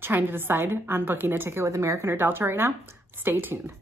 trying to decide on booking a ticket with American or Delta right now? Stay tuned.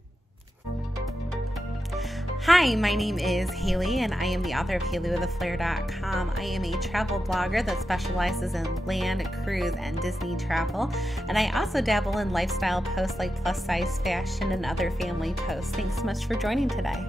Hi, my name is Halee, and I am the author of HaleeWithAFlair.com. I am a travel blogger that specializes in land, cruise, and Disney travel. And I also dabble in lifestyle posts like plus size fashion and other family posts. Thanks so much for joining today.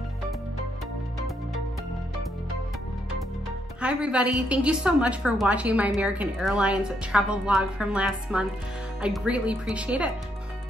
Hi everybody, thank you so much for watching my American Airlines travel vlog from last month. I greatly appreciate it.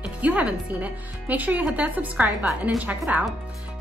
If you haven't seen it, make sure you hit that subscribe button and check it out.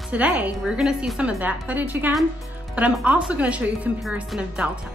Today, we're gonna see some of that footage again, but I'm also gonna show you a comparison of Delta.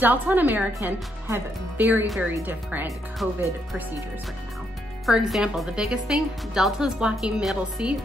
Delta and American have very, very different COVID procedures right now. For example, the biggest thing, Delta is blocking middle seats,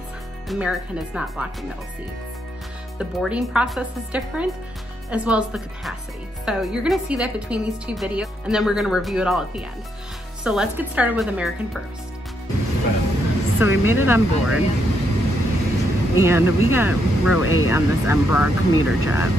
American is not blocking middle seats. The boarding process is different, as well as the capacity. So you're gonna see that between these two videos, and then we're gonna review it all at the end. So let's get started with American first. So we made it on board and we got row eight on this Embraer commuter jet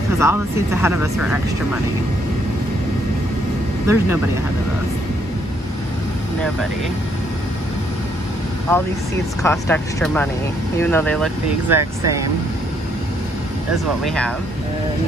because all the seats ahead of us are extra money. There's nobody ahead of us. Nobody. All these seats cost extra money, even though they look the exact same as what we have. And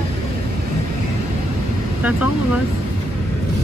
that's all of us.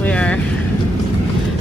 We are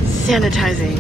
sanitizing.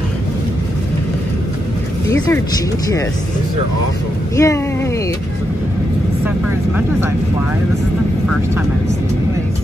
These are genius. These are awesome. Yay! So for as much as I fly, this is the first time I've seen these.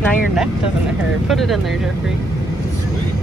Now your neck doesn't hurt. Put it in there, Jeffrey. Sweet.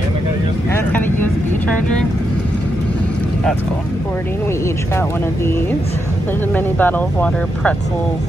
And I got a USB And it's got a USB charger. That's cool. Boarding, we each got one of these. There's a mini bottle of water, pretzels,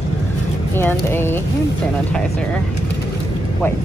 and a hand sanitizer wipe.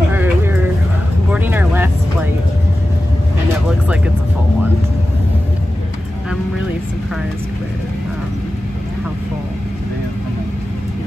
Alright, we're boarding our last flight, and it looks like it's a full one. I'm really surprised with um, how full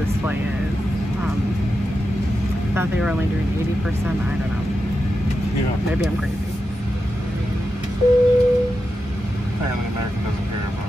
this flight is. Um, I thought they were only doing 80%. I don't know. Yeah. Maybe I'm crazy. Apparently American doesn't care about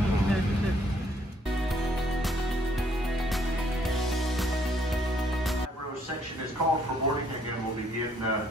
it. section is called for boarding. Again, we'll begin uh,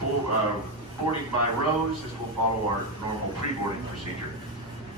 bo- uh, boarding by rows. This will follow our normal pre-boarding procedure.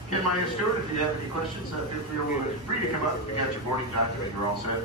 Ken, my name is Stuart. If you have any questions, uh, feel free, free to come up. You got your boarding document. You're all set.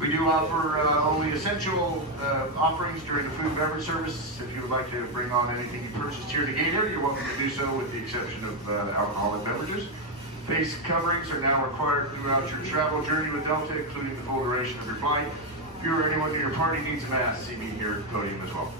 We do offer uh, only essential uh, offerings during the food and beverage service. If you would like to bring on anything you purchased here gate area, you're welcome to do so with the exception of uh, alcoholic beverages. Face coverings are now required throughout your travel journey with Delta, including the full duration of your flight. If you or anyone in your party needs a mask, see me here at the podium as well.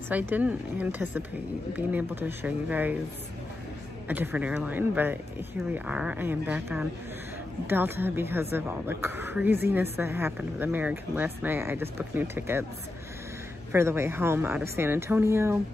So I didn't anticipate being able to show you guys a different airline, but here we are. I am back on Delta because of all the craziness that happened with American last night. I just booked new tickets for the way home out of San Antonio.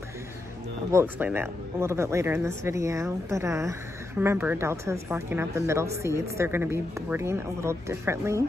We'll explain that a little bit later in this video, but uh, remember Delta is blocking out the middle seats. They're gonna be boarding a little differently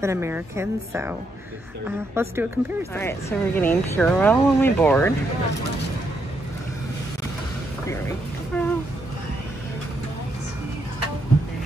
than American, so uh, let's do a comparison. All right, so we're getting Purell when we board. There we go.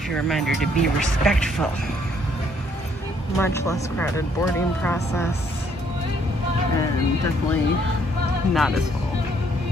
There's your reminder to be respectful. Much less crowded boarding process and definitely not as full.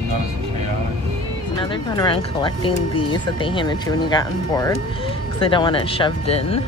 Not as chaotic. Now they're going around collecting these that they handed to you when you got on board because they don't want it shoved in.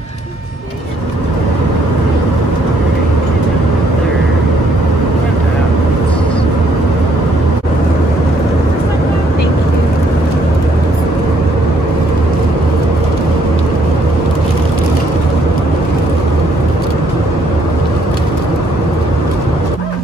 Thank you.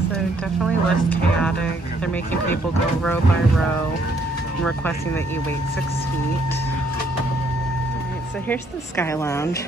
So definitely less chaotic. They're making people go row by row and requesting that you wait six feet. Alright, so here's the Sky Lounge.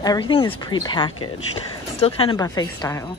Everything is pre-packaged. Still kind of buffet style,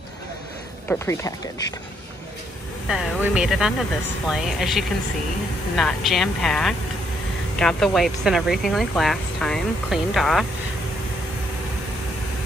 but pre-packaged. So we made it onto this flight. As you can see, not jam-packed. Got the wipes and everything like last time, cleaned off.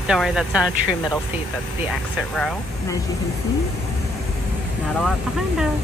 Don't worry, that's not a true middle seat, that's the exit row. And as you can see, not a lot behind us.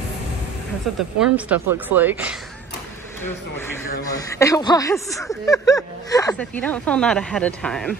That's what the form stuff looks like. It was. so if you don't film out ahead of time,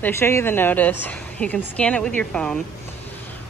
they show you the notice. You can scan it with your phone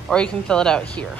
or you can fill it out here.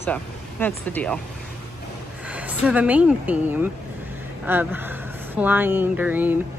So that's the deal. So the main theme of flying during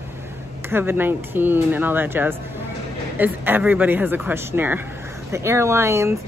COVID-19 and all that jazz is everybody has a questionnaire. The airlines,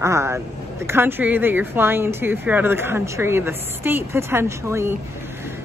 uh, the country that you're flying to if you're out of the country, the state potentially.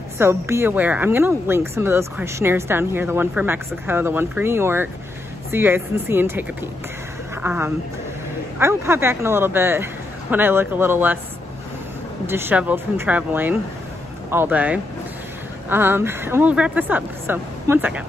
So be aware. I'm gonna link some of those questionnaires down here, the one for Mexico, the one for New York, so you guys can see and take a peek. Um, I will pop back in a little bit when I look a little less disheveled from traveling all day. Um, and we'll wrap this up. So one second.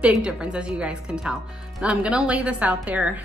Big difference as you guys can tell. Now I'm gonna lay this out there.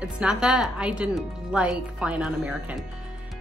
It's not that I didn't like flying on American.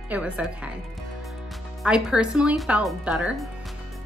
It was okay. I personally felt better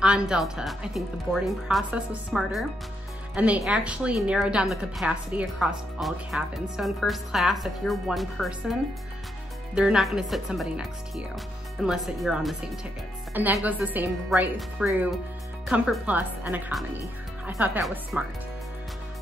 on Delta. I think the boarding process was smarter and they actually narrowed down the capacity across all cabins. So in first class, if you're one person, they're not gonna sit somebody next to you unless you're on the same tickets. And that goes the same right through Comfort Plus and Economy. I thought that was smart.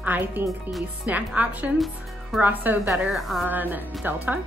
I think the snack options were also better on Delta.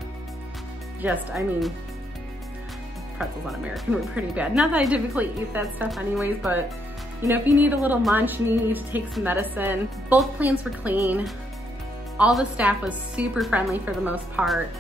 Just, I mean, pretzels on American were pretty bad. Not that I typically eat that stuff anyways, but you know, if you need a little munch and you need to take some medicine, both planes were clean. All the staff was super friendly for the most part.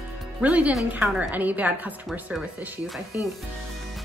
Really didn't encounter any bad customer service issues. I think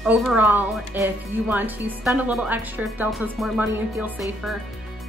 overall, if you want to spend a little extra, if Delta's more money and feel safer,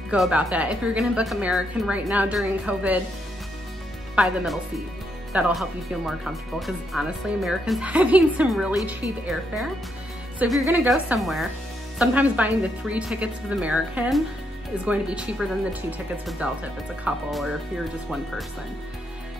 go about that. If you're gonna book American right now during COVID, buy the middle seat. That'll help you feel more comfortable because honestly, American's having some really cheap airfare. So if you're gonna go somewhere, sometimes buying the three tickets with American is going to be cheaper than the two tickets with Delta if it's a couple or if you're just one person.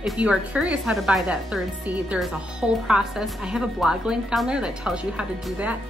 If you are curious how to buy that third seat, there's a whole process. I have a blog link down there that tells you how to do that.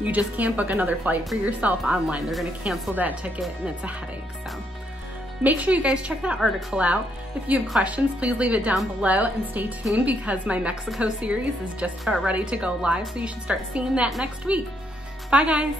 You just can't book another flight for yourself online. They're gonna cancel that ticket and it's a headache, so. Make sure you guys check that article out. If you have questions, please leave it down below and stay tuned because my Mexico series is just about ready to go live, so you should start seeing that next week. Bye guys.